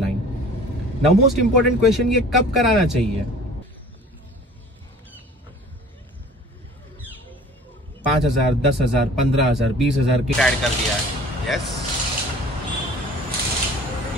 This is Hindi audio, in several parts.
Line now most important question ये कब कराना चाहिए? पाँच हज़ार दस हज़ार पंद्रह हज़ार बीस हज़ार की ऐड कर दिया। है यस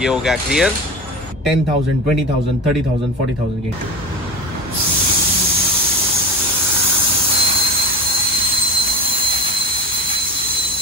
ये हो गया clear ten thousand twenty thousand thirty thousand forty thousand की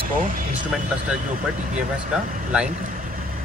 तो इंस्ट्रूमेंट क्लस्टर के ऊपर टीपीएमएस का लाइन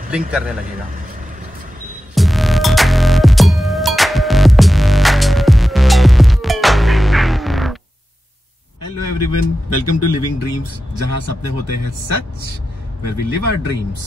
ब्लिंक करने लगेगा। Everyone welcome to living dreams जहाँ सपने होते हैं सच where we live our dreams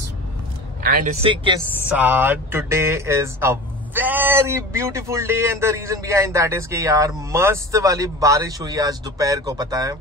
and इसी के साथ today is a very beautiful day and the reason behind that is कि यार मस्त वाली बारिश हुई आज दोपहर को, पता है?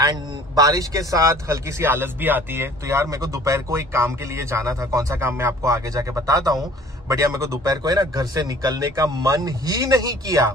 एंड बारिश के साथ हल्की सी आलस भी आती है। तो यार मेरे को दोपहर को एक काम के लिए जाना था। कौन सा काम मैं आपको आगे जाके बताता हूँ। बट यार मेरे को दोपहर को है ना, घर से निकलने का मन ही नहीं किया।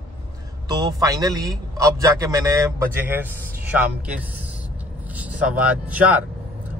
तो फाइनली अब जाके मैंने बजे हैं शाम के सवा चार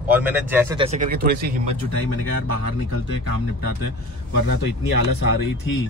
और मैंने जैसे जैसे करके थोड़ी सी हिम्मत जुटाई मैंने कहा यार बाहर निकलते हैं काम निपटाते हैं वरना तो इतनी आलस आ रही थी।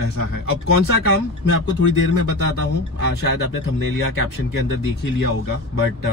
ऐसा है। अब कौन सा काम? मैं आपको थोड़ी देर में बताता हूँ। शायद आपने थंबनेल या कैप्शन के अंदर देख ही लिया होगा बट आ,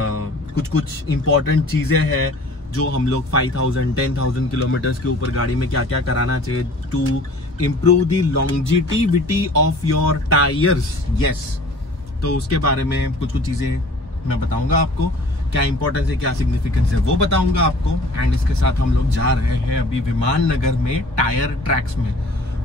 कुछ कुछ इंपॉर्टेंट चीज़ें हैं। जो हम लोग 5000 10000 किलोमीटर्स के ऊपर गाड़ी में क्या क्या कराना चाहिए to improve the longevity of your tyres yes तो उसके बारे में कुछ कुछ चीज़ें मैं बताऊँगा आपको। क्या इंपॉर्टेंस है, क्या सिग्निफिकेंस है, वो बताऊँगा आपको। एंड इसके साथ हम लोग जा रहे हैं अभी विमान नगर में टायर ट्रैक्स में।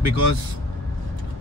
बिकॉज़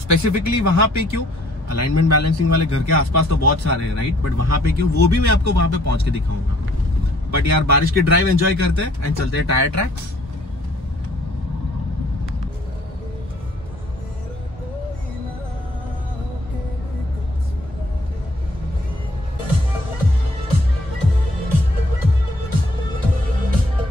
स्पेसिफिकली वहाँ पे क्यों? अलाइनमेंट बैलेंसिंग वाले घर के आसपास तो बहुत सारे हैं राइट बट वहाँ पे क्यों? वो भी मैं आपको वहाँ पे पहुँच के दिखाऊँगा। बट यार बारिश की ड्राइव एंजॉय करते हैं एंड चलते हैं टायर ट्रैक्स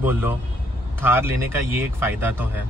बोल दो, थार लेने का ये एक फ़ायदा तो है।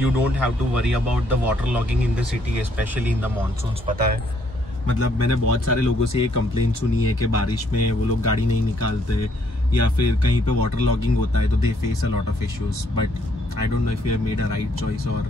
You don't have to worry about the water logging in the city specially in the monsoon पता है? मतलब मैंने बहुत सारे लोगों से ये कंप्लेन सुनी है कि बारिश में वो लोग गाड़ी नहीं निकालते या फिर कहीं पे वाटर लॉगिंग होता है तो they face a lot of issues but I don't know if you have made a right choice और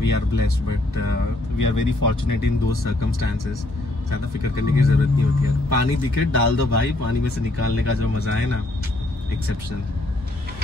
we are blessed but we are very fortunate in those circumstances ज़्यादा फ़िक्र करने की ज़रूरत नहीं होती है। पानी दिखे डाल दो भाई। पानी में से निकालने का जो मज़ा है ना एक्सेप्शन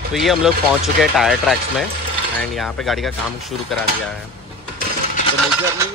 तो ये हम लोग पहुँच चुके हैं टायर ट्रैक्स में एंड यहाँ पे गाड़ी का काम शुरू करा दिया है। तो मेजरली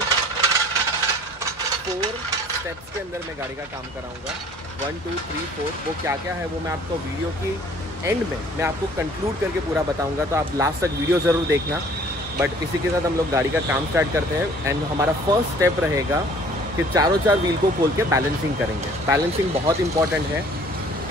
फोर स्टेप्स के अंदर मैं गाड़ी का काम कराऊँगा। वन टू थ्री फोर वो क्या क्या है, वो मैं आपको वीडियो की एंड में मैं आपको कंक्लूड करके पूरा बताऊँगा तो आप लास्ट तक वीडियो ज़रूर देखना। बट इसी के साथ हम लोग गाड़ी का काम स्टार्ट करते हैं एंड हमारा फ़र्स्ट स्टेप रहेगा कि चारों चार व्हील को खोल के बैलेंसिंग करेंगे। बैलेंसिंग बहुत इंपॉर्टेंट है।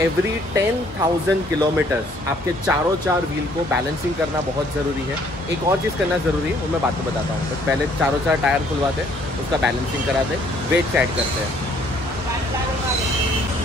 एवरी टेन थाउज़ेंड किलोमीटर्स आपके चारों चार व्हील को बैलेंसिंग करना बहुत ज़रूरी है। एक और चीज़ करना ज़रूरी है, वो मैं बात को बताता हूँ। बस तो पहले चारों चार टायर खुलवाते हैं, उसका बैलेंसिंग कराते वेट ऐड करते हैं।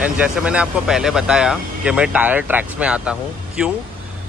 एंड जैसे मैंने आपको पहले बताया कि मैं टायर ट्रैक्स में आता हूँ, क्यों?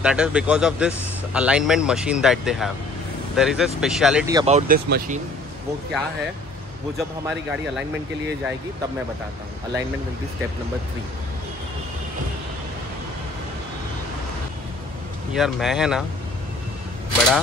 That is because of this alignment machine that they have there is a speciality about this machine वो क्या है? वो जब हमारी गाड़ी अलाइनमेंट के लिए जाएगी, तब मैं बताता हूँ। Alignment will be step number three यार मैं है ना बड़ा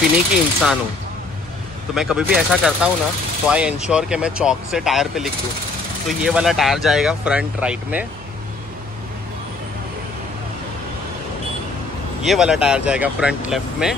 फिनिकी इंसान हूँ। तो मैं कभी भी ऐसा करता हूँ ना तो आई इंश्योर कि मैं चौक से टायर पे लिख दूँ। तो ये वाला टायर जाएगा फ्रंट राइट में। ये वाला टायर जाएगा फ्रंट लेफ़्ट में।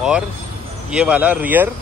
और ये वाला रियर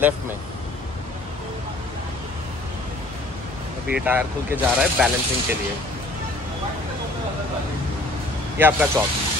लेफ़्ट में। अभी ये टायर खुल के जा रहा है बैलेंसिंग के लिए। ये आपका चौक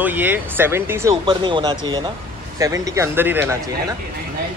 so, ये 70 से ऊपर नहीं होना चाहिए ना? 70 के अंदर ही रहना चाहिए है ना?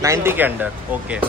90 के अंदर ओके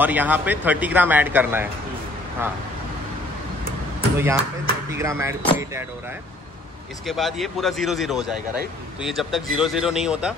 और यहाँ पे 30 ग्राम ऐड करना है। हाँ। तो यहाँ पे 30 ग्राम ऐड वेट ऐड हो रहा है। इसके बाद ये पूरा ज़ीरो ज़ीरो हो जाएगा राइट तो ये जब तक ज़ीरो ज़ीरो नहीं होता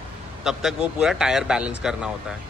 तब तक वो पूरा टायर बैलेंस करना होता है।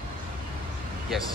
यस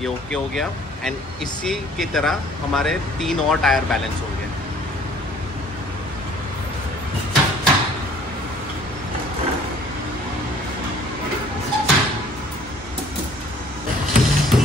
ये ओके हो गया। एंड इसी की तरह हमारे तीन और टायर बैलेंस हो गए।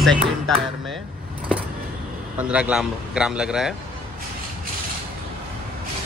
सेकेंड टायर में। पंद्रह ग्राम ग्राम लग रहा है।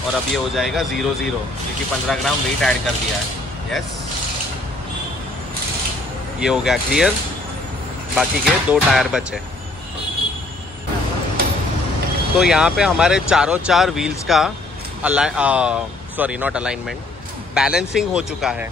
और अब ये हो जाएगा ज़ीरो ज़ीरो, क्योंकि पंद्रह ग्राम वेट ऐड कर दिया है। यस ये हो गया क्लियर बाकी के दो टायर बचे। तो यहाँ पे हमारे चारों चार व्हील्स का सॉरी नॉट अलाइनमेंट बैलेंसिंग हो चुका है।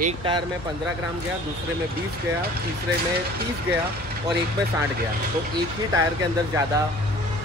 एक टायर में 15 ग्राम गया, दूसरे में 20 गया, तीसरे में 30 गया। और एक में 60 गया। तो एक ही टायर के अंदर ज़्यादा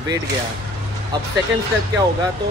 वेट गया। अब सेकेंड स्टेप क्या होगा? तो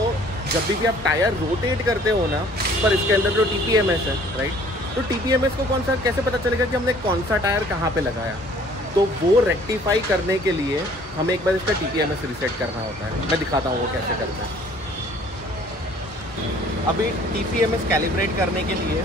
जब भी आप टायर रोटेट करते हो ना, पर इसके अंदर जो टी पी एम एस है राइट तो टी पी एम एस को कौन सा, कैसे पता चलेगा कि हमने कौन सा टायर कहाँ पे लगाया? तो वो रेक्टिफाई करने के लिए हमें एक बार इसका T P M S reset करना होता है। मैं दिखाता हूँ वो कैसे करते हैं। अभी T P M S calibrate करने के लिए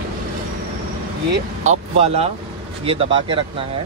ये अप वाला ये दबा के रखना है।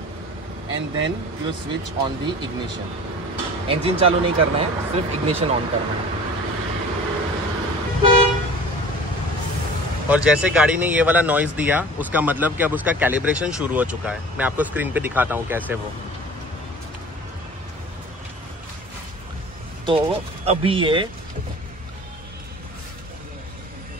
And then you switch on the ignition engine चालू नहीं करना है, सिर्फ़ इग्निशन ऑन करना है। और जैसे गाड़ी ने ये वाला नॉइज़ दिया, उसका मतलब कि अब उसका कैलिब्रेशन शुरू हो चुका है। मैं आपको स्क्रीन पे दिखाता हूँ कैसे वो। तो अभी ये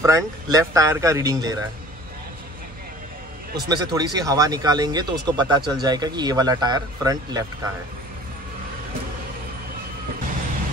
फ्रंट लेफ़्ट टायर का रीडिंग ले रहा है। उसमें से थोड़ी सी हवा निकालेंगे तो उसको पता चल जाएगा कि ये वाला टायर फ्रंट लेफ़्ट का है।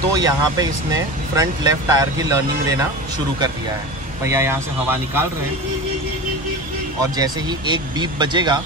तो यहाँ पे इसने फ्रंट लेफ़्ट टायर की लर्निंग लेना शुरू कर दिया है। भैया यहाँ से हवा निकाल रहे हैं और जैसे ही एक बीप बजेगा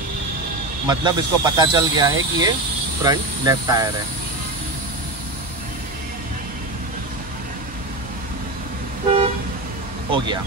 मतलब इसको पता चल गया है कि ये फ्रंट लेफ़्ट टायर है। हो गया।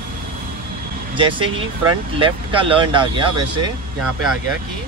जैसे ही फ्रंट लेफ़्ट का लर्न आ गया, वैसे यहाँ पे आ गया कि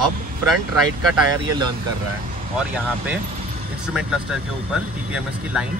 अब फ्रंट राइट का टायर ये लर्न कर रहा है। और यहाँ पे इंस्ट्रूमेंट क्लस्टर के ऊपर टीपीएमएस की लाइन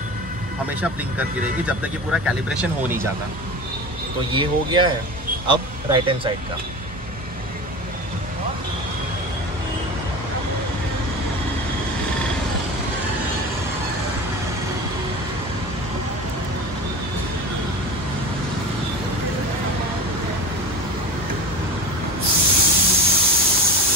हमेशा ब्लिंक करती रहेगी जब तक ये पूरा कैलिब्रेशन हो नहीं जाता। तो ये हो गया है अब राइट हैंड साइड का।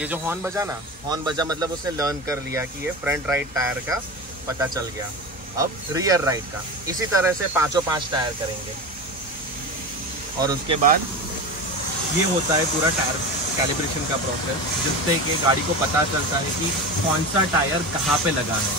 ये जो हॉर्न बजा ना हॉर्न बजा मतलब उसने लर्न कर लिया कि ये फ्रंट राइट टायर का पता चल गया। अब रियर राइट का, इसी तरह से पाँचों पाँच टायर करेंगे। और उसके बाद ये होता है पूरा टायर कैलिब्रेशन का प्रोसेस जिससे कि गाड़ी को पता चलता है कि कौन सा टायर कहाँ पे लगा है।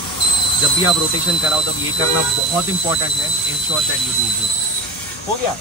जब भी आप रोटेशन कराओ, तब ये करना बहुत इंपॉर्टेंट है इंश्योर दैट यू डू हो गया?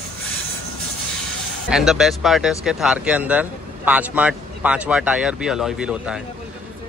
एंड द बेस्ट पार्ट है इसके थार के अंदर पाँच मार्ट पांचवा टायर भी अलॉय व्हील होता है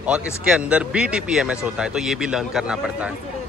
और इसके अंदर भी टी होता है तो ये भी लर्न करना पड़ता है।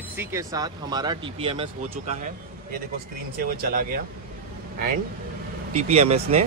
इसी के साथ हमारा टीपीएमएस हो चुका है। ये देखो स्क्रीन से वो चला गया। एंड टीपीएमएस ने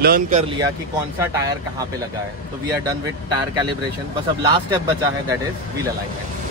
लर्न कर लिया कि कौन सा टायर कहाँ पे लगा है। तो we are done with tyre calibration बस अब लास्ट स्टेप बचा है दैट इज़ व्हील अलाइनमेंट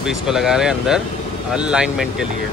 अभी इसको लगा रहे हैं अंदर अलाइनमेंट के लिए।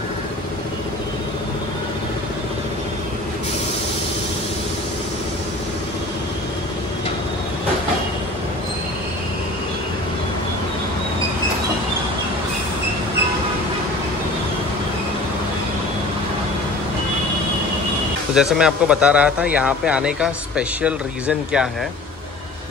तो जैसे मैं आपको बता रहा था, यहाँ पे आने का स्पेशल रीज़न क्या है?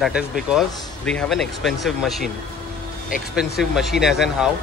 That is because we have an expensive machine expensive machine as an how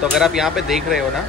तो अगर आप यहाँ पे देख रहे हो ना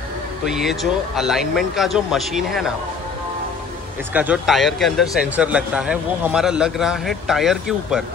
तो ये जो अलाइनमेंट का जो मशीन है ना, इसका जो टायर के अंदर सेंसर लगता है, वो हमारा लग रहा है टायर के ऊपर।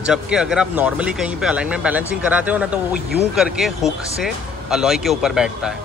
जबकि अगर आप नॉर्मली कहीं पे अलाइनमेंट बैलेंसिंग कराते हो ना तो वो यूँ करके हुक से अलॉय के ऊपर बैठता है।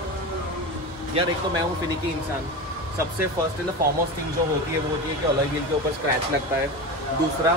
यार, एक तो मैं हूँ फिनिकी इंसान। सबसे first in the form of thing जो होती है, वो होती है कि अलॉय व्हील के ऊपर स्क्रैच लगता है। दूसरा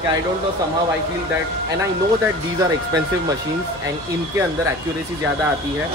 कि I don't know somehow I feel that and I know that these are expensive machines and इनके अंदर एक्यूरेसी ज़्यादा आती है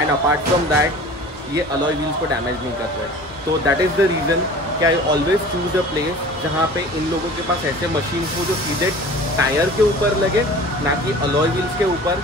एंड अपार्ट फ्रॉम दैट ये अलॉय व्हील्स को डैमेज नहीं करते तो दैट इज़ द रीज़न कि I always choose a place जहाँ पे इन लोगों के पास ऐसे मशीन हो जो सीधे टायर के ऊपर लगे, ना कि अलॉय व्हील्स के ऊपर।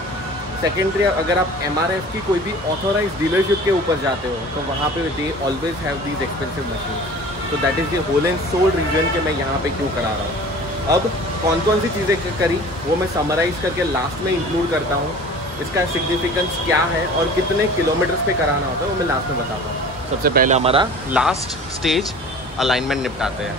सेकेंडरी अगर आप एमआरएफ की कोई भी ऑथोराइज डीलरशिप के ऊपर जाते हो तो वहाँ पे they always have these expensive machine तो that is the whole and sole reason कि मैं यहाँ पे क्यों करा रहा हूँ। अब कौन कौन सी चीज़ें करी वो मैं समराइज़ करके लास्ट में इंक्लूड करता हूँ। इसका सिग्निफिकेंस क्या है और कितने किलोमीटर्स पे कराना होता है वो मैं लास्ट में बताता हूँ। सबसे पहले हमारा लास्ट स्टेज अलाइनमेंट निपटाते हैं।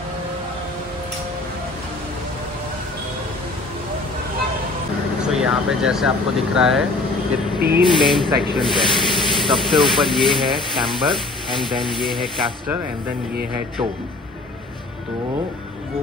सो so, यहाँ पे जैसे आपको दिख रहा है ये तीन मेन सेक्शन है। सबसे ऊपर ये है कैम्बर एंड देन ये है कैस्टर एंड देन ये है टो तो वो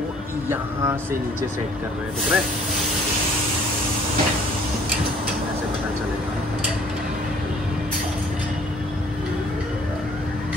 यहाँ से नीचे सेट कर रहे हैं, दिख रहा है?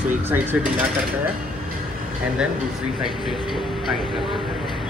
तो एक साइड से ढीला करते हैं एंड देन दूसरी साइड से इसको टाइट कर देते हैं।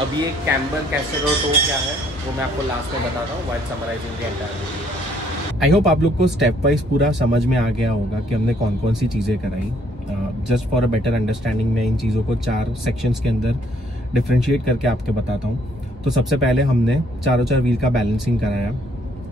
अब ये कैम्बर कैसेरो टो क्या है, वो मैं आपको लास्ट में बताता हूँ while summarising the entire I hope आप लोग को स्टेप वाइज पूरा समझ में आ गया होगा कि हमने कौन कौन सी चीज़ें कराई। Just for a better understanding मैं इन चीज़ों को चार सेक्शंस के अंदर डिफ्रेंशिएट करके आपके बताता हूँ। तो सबसे पहले हमने चारों चार व्हील का बैलेंसिंग कराया।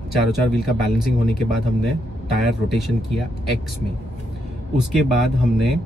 चारों चार व्हील का बैलेंसिंग होने के बाद हमने टायर रोटेशन किया एक्स में। उसके बाद हमने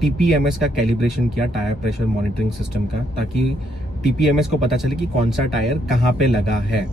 टीपीएमएस का कैलिब्रेशन किया टायर प्रेशर मॉनिटरिंग सिस्टम का, ताकि टीपीएमएस को पता चले कि कौन सा टायर कहाँ पे लगा है।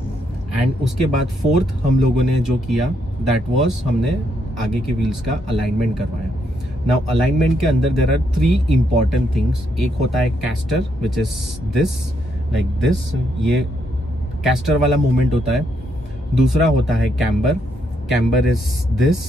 एंड उसके बाद फोर्थ हम लोगों ने जो किया दैट वाज हमने आगे के व्हील्स का अलाइनमेंट करवाया। नाउ अलाइनमेंट के अंदर there are three important things एक होता है caster which is this like this ये कैस्टर वाला मूवमेंट होता है। दूसरा होता है camber camber is this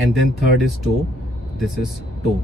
and then third is toe this is toe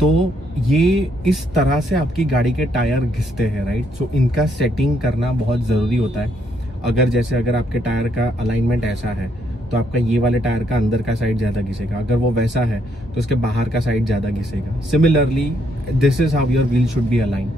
तो ये इस तरह से आपकी गाड़ी के टायर घिसते हैं राइट सो इनका सेटिंग करना बहुत ज़रूरी होता है। अगर जैसे अगर आपके टायर का अलाइनमेंट ऐसा है तो आपका ये वाले टायर का अंदर का साइड ज़्यादा घिसेगा। अगर वो वैसा है तो उसके बाहर का साइड ज़्यादा घिसेगा। Similarly this is how your wheel should be align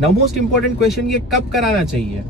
now most important question ये कब कराना चाहिए?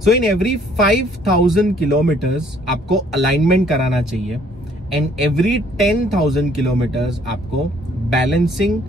So in every five thousand kilometres आपको अलाइनमेंट कराना चाहिए and every ten thousand kilometres आपको बैलेंसिंग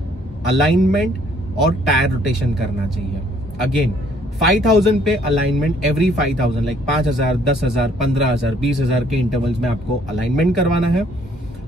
अलाइनमेंट और टायर रोटेशन करना चाहिए। अगेन 5000 पे अलाइनमेंट एवरी 5000 लाइक 5000 10000 15000 20000 के इंटरवल्स में आपको अलाइनमेंट करवाना है।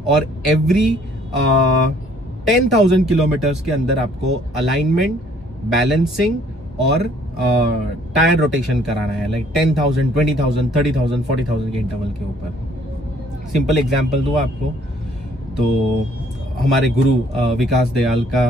और एवरी टेन थाउज़ेंड किलोमीटर्स के अंदर आपको अलाइनमेंट बैलेंसिंग और टायर रोटेशन कराना है like ten thousand twenty thousand thirty thousand forty thousand के इंटरवल के ऊपर। सिंपल एग्ज़ाम्पल दो आपको तो हमारे गुरु विकास दयाल का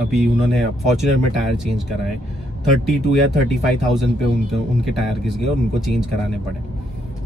अभी उन्होंने फॉर्चुनर में टायर चेंज कराए। थर्टी टू या थर्टी फाइव थाउज़ेंड पे उनके उनके टायर घिस गए और उनको चेंज कराने पड़े।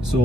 सो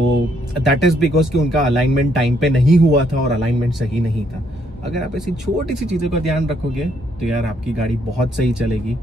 दैट इज़ बिकॉज़ कि उनका अलाइनमेंट टाइम पे नहीं हुआ था और अलाइनमेंट सही नहीं था। अगर आप ऐसी छोटी सी चीज़ों का ध्यान रखोगे तो यार आपकी गाड़ी बहुत सही चलेगी।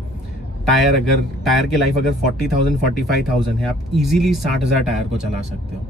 टायर अगर, टायर की लाइफ अगर forty thousand forty five thousand है, आप इजीली साठ हज़ार टायर को चला सकते हो।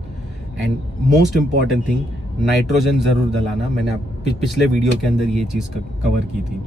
And most important thing nitrogen ज़रूर दलाना मैंने आप पिछले वीडियो के अंदर ये चीज़ कवर की थी।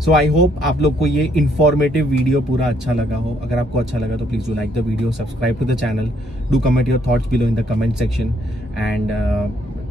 सो आई होप आप लोग को ये इन्फॉर्मेटिव वीडियो पूरा अच्छा लगा हो। अगर आपको अच्छा लगा तो please do like the video subscribe to the channel do comment your thoughts below in the comment section and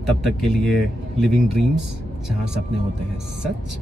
तब तक के लिए लिविंग ड्रीम्स जहाँ सपने होते हैं, सच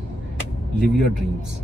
लिव योर ड्रीम्स